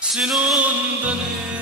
sen ondan el